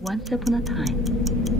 Once upon a time,